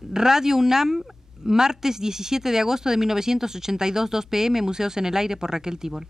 Radio UNAM, martes 17 de agosto de 1982, 2 pm, Museos en el Aire por Raquel Tibol.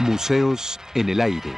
Museos en el Aire.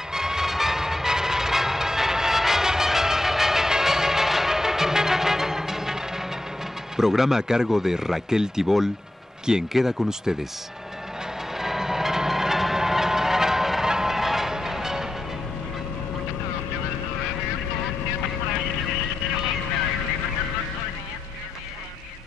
Programa a cargo de Raquel Tibol, quien queda con ustedes.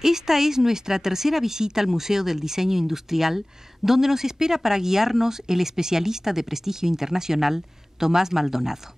Esta es nuestra tercera visita al Museo del Diseño Industrial, donde nos espera para guiarnos el especialista de prestigio internacional, Tomás Maldonado.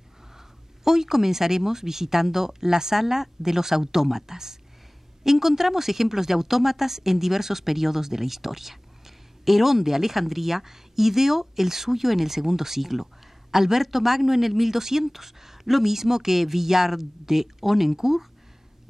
Hoy comenzaremos visitando la sala de los autómatas. Encontramos ejemplos de autómatas en diversos periodos de la historia. Herón de Alejandría ideó el suyo en el segundo siglo, Alberto Magno en el 1200, lo mismo que Villard de Onencourt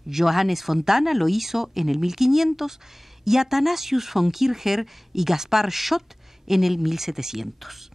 Johannes Fontana lo hizo en el 1500 y Athanasius von Kircher y Gaspar Schott en el 1700.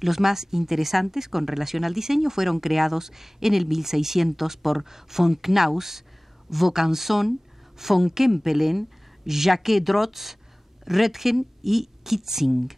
Los más interesantes con relación al diseño fueron creados en el 1600 por von Knaus, Vaucanson, von Kempelen, Jacques Drotz, Redgen y Kitzing.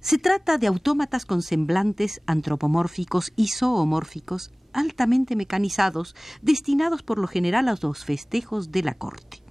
Se trata de autómatas con semblantes antropomórficos y zoomórficos altamente mecanizados, destinados por lo general a los festejos de la corte.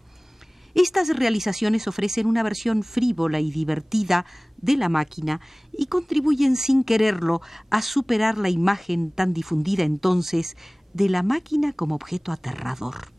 Estas realizaciones ofrecen una versión frívola y divertida de la máquina y contribuyen sin quererlo a superar la imagen tan difundida entonces de la máquina como objeto aterrador.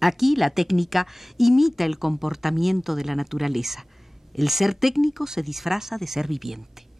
Aquí la técnica imita el comportamiento de la naturaleza. El ser técnico se disfraza de ser viviente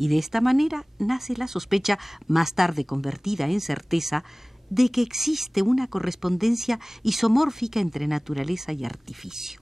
y de esta manera nace la sospecha, más tarde convertida en certeza, de que existe una correspondencia isomórfica entre naturaleza y artificio.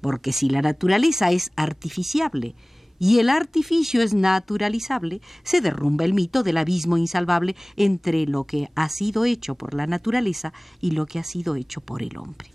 Porque si la naturaleza es artificiable y el artificio es naturalizable, se derrumba el mito del abismo insalvable entre lo que ha sido hecho por la naturaleza y lo que ha sido hecho por el hombre.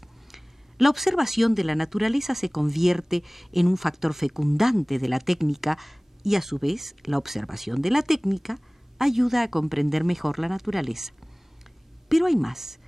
La observación de la naturaleza se convierte en un factor fecundante de la técnica y a su vez la observación de la técnica ayuda a comprender mejor la naturaleza. Pero hay más.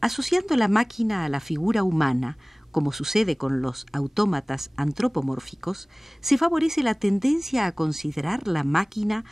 Asociando la máquina a la figura humana, como sucede con los autómatas antropomórficos, se favorece la tendencia a considerar la máquina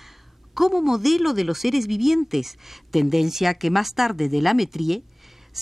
como modelo de los seres vivientes, tendencia que más tarde de la Metrie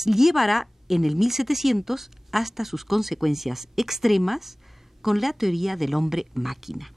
llevará en el 1700 hasta sus consecuencias extremas con la teoría del hombre máquina.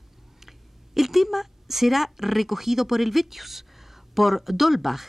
El tema será recogido por Helvetius, por Dolbach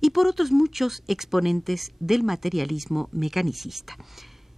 y por otros muchos exponentes del materialismo mecanicista.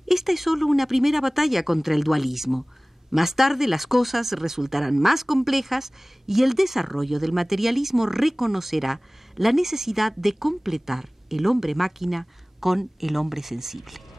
Esta es solo una primera batalla contra el dualismo. Más tarde las cosas resultarán más complejas y el desarrollo del materialismo reconocerá la necesidad de completar el hombre máquina con el hombre sensible.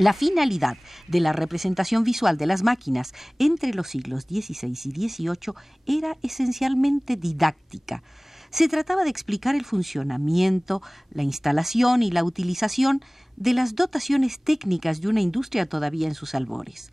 La finalidad de la representación visual de las máquinas entre los siglos XVI y XVIII era esencialmente didáctica. Se trataba de explicar el funcionamiento, la instalación y la utilización de las dotaciones técnicas de una industria todavía en sus albores.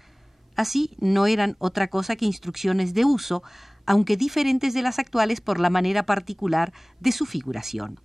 Así, no eran otra cosa que instrucciones de uso, aunque diferentes de las actuales por la manera particular de su figuración.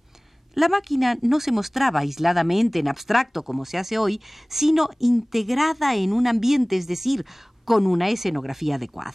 La máquina no se mostraba aisladamente en abstracto como se hace hoy, sino integrada en un ambiente, es decir, con una escenografía adecuada.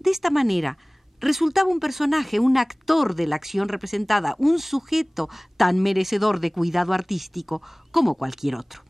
De esta manera, resultaba un personaje, un actor de la acción representada, un sujeto tan merecedor de cuidado artístico como cualquier otro.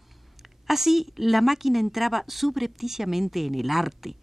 Así, la máquina entraba subrepticiamente en el arte.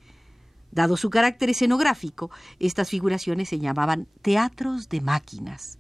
Dado su carácter escenográfico, estas figuraciones se llamaban teatros de máquinas.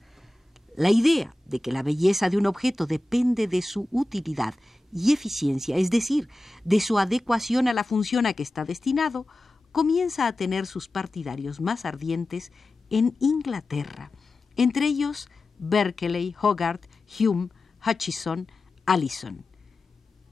La idea de que la belleza de un objeto depende de su utilidad y eficiencia, es decir, de su adecuación a la función a que está destinado, comienza a tener sus partidarios más ardientes en Inglaterra, entre ellos Berkeley, Hogarth, Hume, Hutchison, Allison.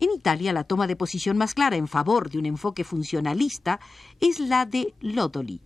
En Italia, la toma de posición más clara en favor de un enfoque funcionalista es la de Lodoli.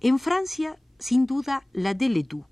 En Francia, sin duda, la de Ledoux.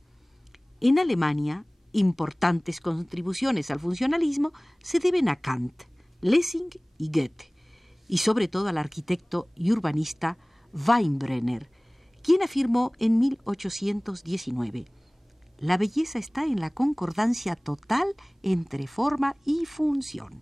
En Alemania, importantes contribuciones al funcionalismo se deben a Kant, Lessing y Goethe, y sobre todo al arquitecto y urbanista Weinbrenner, quien afirmó en 1819 la belleza está en la concordancia total entre forma y función.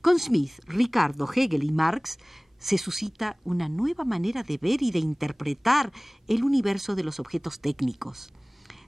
Con Smith, Ricardo, Hegel y Marx se suscita una nueva manera de ver y de interpretar el universo de los objetos técnicos.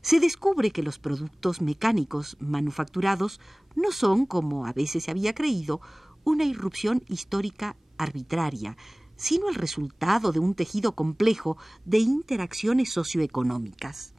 Se descubre que los productos mecánicos manufacturados no son, como a veces se había creído, una irrupción histórica arbitraria, sino el resultado de un tejido complejo de interacciones socioeconómicas.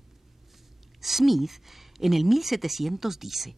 Smith, en el 1700, dice,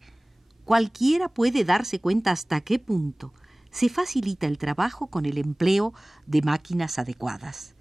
cualquiera puede darse cuenta hasta qué punto se facilita el trabajo con el empleo de máquinas adecuadas.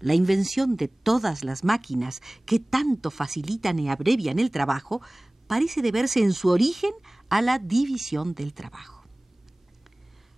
La invención de todas las máquinas que tanto facilitan y abrevian el trabajo parece deberse en su origen a la división del trabajo.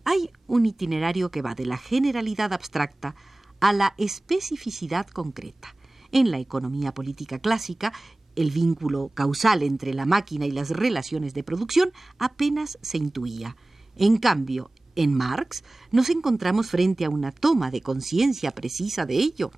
Hay un itinerario que va de la generalidad abstracta a la especificidad concreta. En la economía política clásica, el vínculo causal entre la máquina y las relaciones de producción apenas se intuía. En cambio, en Marx nos encontramos frente a una toma de conciencia precisa de ello.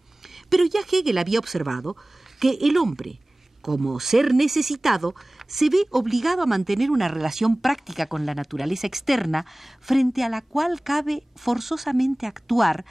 Pero ya Hegel había observado que el hombre, como ser necesitado, se ve obligado a mantener una relación práctica con la naturaleza externa, frente a la cual cabe forzosamente actuar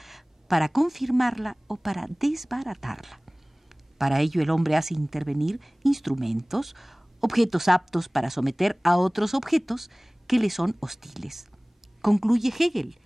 para confirmarla o para desbaratarla. Para ello el hombre hace intervenir instrumentos, objetos aptos para someter a otros objetos que le son hostiles. Concluye Hegel,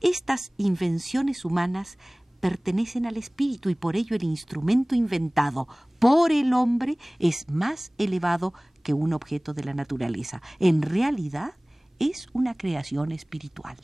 estas invenciones humanas pertenecen al espíritu y por ello el instrumento inventado por el hombre es más elevado que un objeto de la naturaleza. En realidad es una creación espiritual.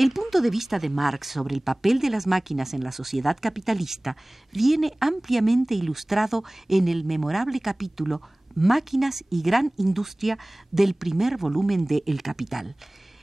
El punto de vista de Marx sobre el papel de las máquinas en la sociedad capitalista viene ampliamente ilustrado en el memorable capítulo Máquinas y Gran Industria del primer volumen de El Capital,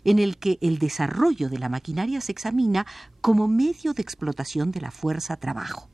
en el que el desarrollo de la maquinaria se examina como medio de explotación de la fuerza trabajo.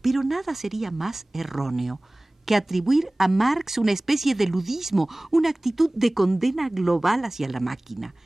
Pero nada sería más erróneo que atribuir a Marx una especie de ludismo, una actitud de condena global hacia la máquina.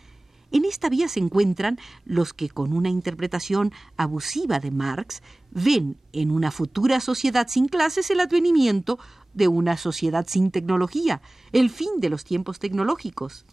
En esta vía se encuentran los que, con una interpretación abusiva de Marx, ven en una futura sociedad sin clases el advenimiento de una sociedad sin tecnología, el fin de los tiempos tecnológicos.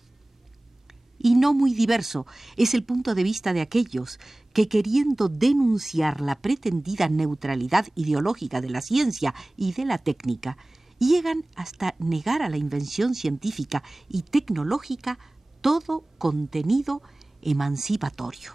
Y no muy diverso es el punto de vista de aquellos que, queriendo denunciar la pretendida neutralidad ideológica de la ciencia y de la técnica, llegan hasta negar a la invención científica y tecnológica todo contenido emancipatorio.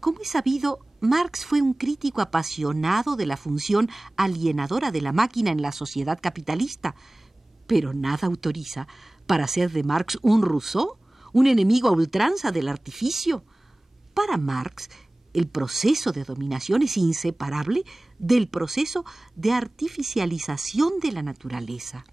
Como es sabido, Marx fue un crítico apasionado de la función alienadora de la máquina en la sociedad capitalista, pero nada autoriza para hacer de Marx un Rousseau, un enemigo a ultranza del artificio. Para Marx, el proceso de dominación es inseparable del proceso de artificialización de la naturaleza.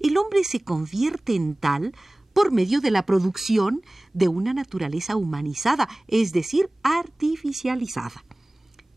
El hombre se convierte en tal por medio de la producción de una naturaleza humanizada, es decir, artificializada.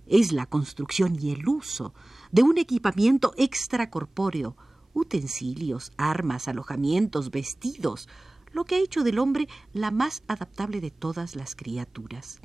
Es la construcción y el uso de un equipamiento extracorpóreo, utensilios, armas, alojamientos, vestidos, lo que ha hecho del hombre la más adaptable de todas las criaturas.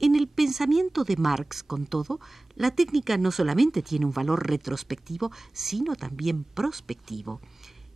En el pensamiento de Marx, con todo, la técnica no solamente tiene un valor retrospectivo, sino también prospectivo.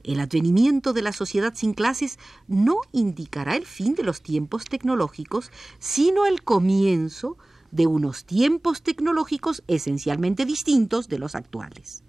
El advenimiento de la sociedad sin clases no indicará el fin de los tiempos tecnológicos, sino el comienzo de unos tiempos tecnológicos esencialmente distintos de los actuales.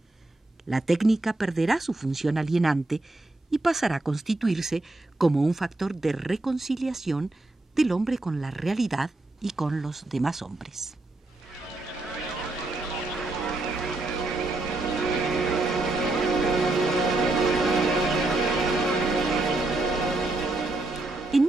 La técnica perderá su función alienante y pasará a constituirse como un factor de reconciliación del hombre con la realidad y con los demás hombres.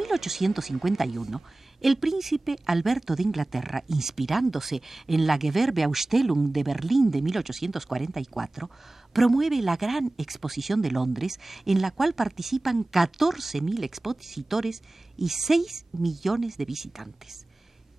1851, el príncipe Alberto de Inglaterra, inspirándose en la Gewerbeausstellung de Berlín de 1844, promueve la Gran Exposición de Londres, en la cual participan 14.000 expositores y 6 millones de visitantes.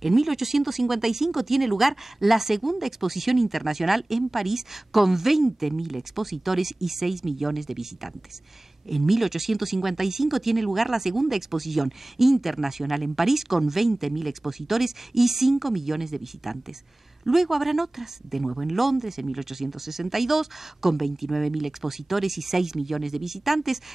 En 1855 tiene lugar la segunda exposición internacional en París con 20.000 expositores y 6 millones de visitantes. En 1855 tiene lugar la segunda exposición internacional en París con 20.000 expositores y 5 millones de visitantes. Luego habrán otras, de nuevo en Londres en 1862, con 29.000 expositores y 6 millones de visitantes,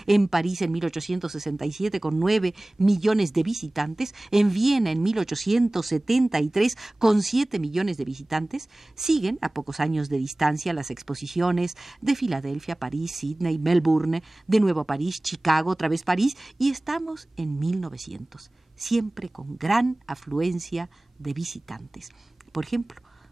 en París en 1867 con 9 millones de visitantes, en Viena en 1873 con 7 millones de visitantes. Siguen, a pocos años de distancia, las exposiciones de Filadelfia, París, Sydney, Melbourne, de nuevo París, Chicago, otra vez París, y estamos en 1900, siempre con gran afluencia de visitantes. Por ejemplo,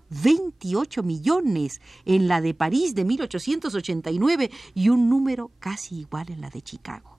28 millones en la de París de 1889 y un número casi igual en la de Chicago.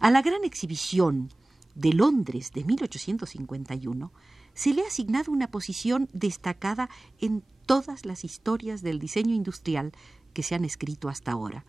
A la gran exhibición de Londres de 1851 se le ha asignado una posición destacada en todas las historias del diseño industrial que se han escrito hasta ahora,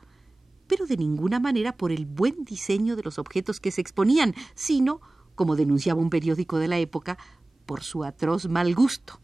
pero de ninguna manera por el buen diseño de los objetos que se exponían, sino, como denunciaba un periódico de la época, por su atroz mal gusto.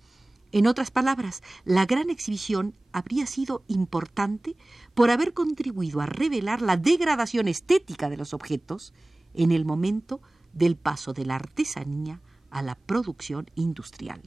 En otras palabras, la gran exhibición habría sido importante por haber contribuido a revelar la degradación estética de los objetos en el momento del paso de la artesanía a la producción industrial.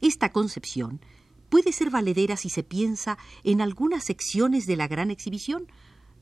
Esta concepción puede ser valedera si se piensa en algunas secciones de la gran exhibición,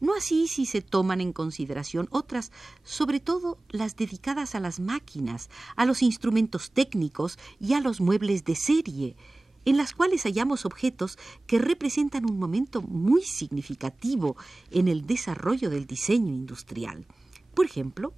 no así si se toman en consideración otras, sobre todo las dedicadas a las máquinas, a los instrumentos técnicos y a los muebles de serie, en las cuales hallamos objetos que representan un momento muy significativo en el desarrollo del diseño industrial. Por ejemplo,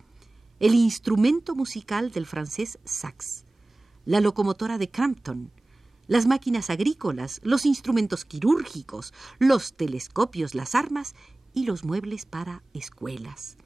el instrumento musical del francés Sax, la locomotora de Crampton, las máquinas agrícolas, los instrumentos quirúrgicos, los telescopios, las armas y los muebles para escuelas.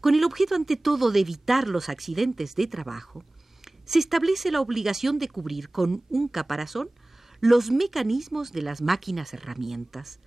Con el objeto ante todo de evitar los accidentes de trabajo, se establece la obligación de cubrir con un caparazón los mecanismos de las máquinas herramientas,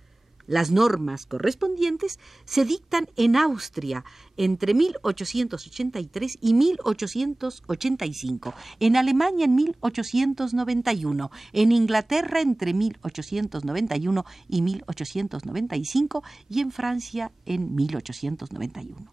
las normas correspondientes se dictan en Austria entre 1883 y 1885, en Alemania en 1891, en Inglaterra entre 1891 y 1895 y en Francia en 1891.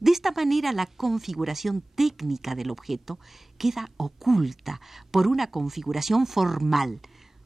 De esta manera la configuración técnica del objeto queda oculta por una configuración formal,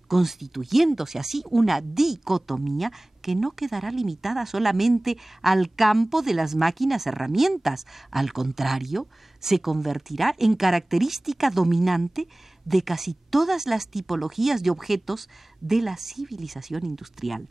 constituyéndose así una dicotomía que no quedará limitada solamente al campo de las máquinas herramientas, al contrario, se convertirá en característica dominante de casi todas las tipologías de objetos de la civilización industrial.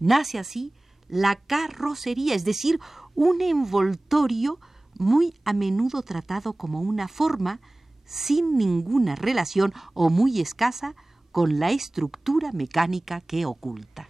Nace así la carrocería, es decir, un envoltorio muy a menudo tratado como una forma sin ninguna relación o muy escasa con la estructura mecánica que oculta.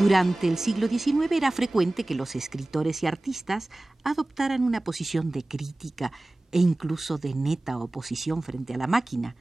Durante el siglo XIX era frecuente que los escritores y artistas adoptaran una posición de crítica e incluso de neta oposición frente a la máquina.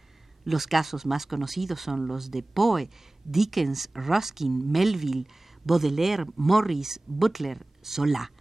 Los casos más conocidos son los de Poe, Dickens, Ruskin, Melville, Baudelaire, Morris, Butler, Solá.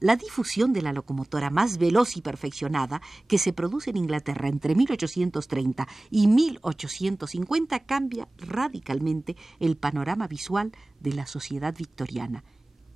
La difusión de la locomotora más veloz y perfeccionada que se produce en Inglaterra entre 1830 y 1850 cambia radicalmente el panorama visual de la sociedad victoriana.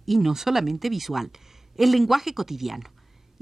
Y no solamente visual, el lenguaje cotidiano.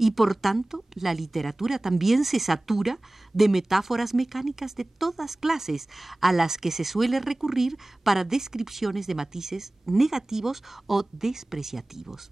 Y por tanto, la literatura también se satura de metáforas mecánicas de todas clases, a las que se suele recurrir para descripciones de matices negativos o despreciativos.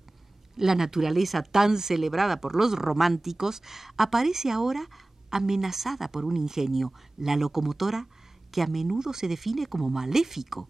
La naturaleza tan celebrada por los románticos aparece ahora amenazada por un ingenio, la locomotora, que a menudo se define como maléfico.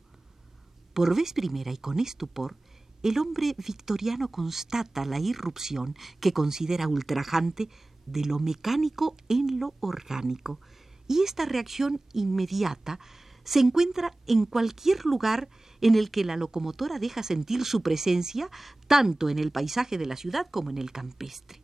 Por vez primera y con estupor, el hombre victoriano constata la irrupción que considera ultrajante de lo mecánico en lo orgánico, y esta reacción inmediata se encuentra en cualquier lugar en el que la locomotora deja sentir su presencia tanto en el paisaje de la ciudad como en el campestre.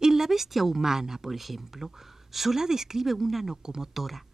En la bestia humana, por ejemplo, Solá describe una locomotora,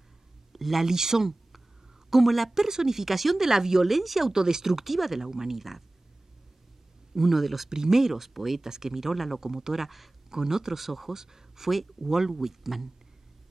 la Lison, como la personificación de la violencia autodestructiva de la humanidad. Uno de los primeros poetas que miró la locomotora con otros ojos fue Walt Whitman.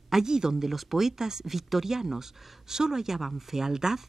Allí donde los poetas victorianos solo hallaban fealdad,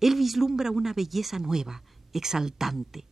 él vislumbra una belleza nueva, exaltante.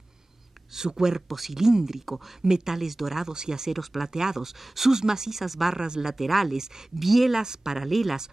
Su cuerpo cilíndrico, metales dorados y aceros plateados, sus macizas barras laterales, bielas paralelas,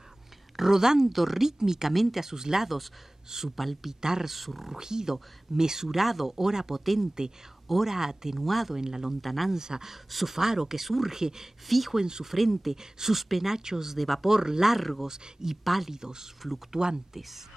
rodando rítmicamente a sus lados, su palpitar, su rugido, mesurado, ora potente, ora atenuado en la lontananza, su faro que surge, fijo en su frente, sus penachos de vapor largos y pálidos, fluctuantes.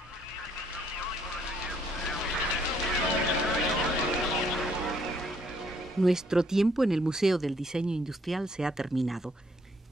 Nuestro tiempo en el Museo del Diseño Industrial se ha terminado.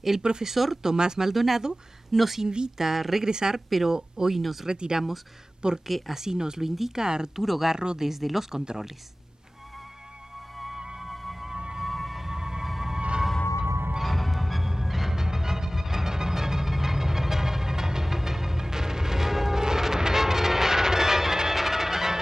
El profesor Tomás Maldonado nos invita a regresar, pero hoy nos retiramos porque así nos lo indica Arturo Garro desde los controles.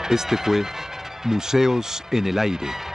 Este fue Museos en el Aire.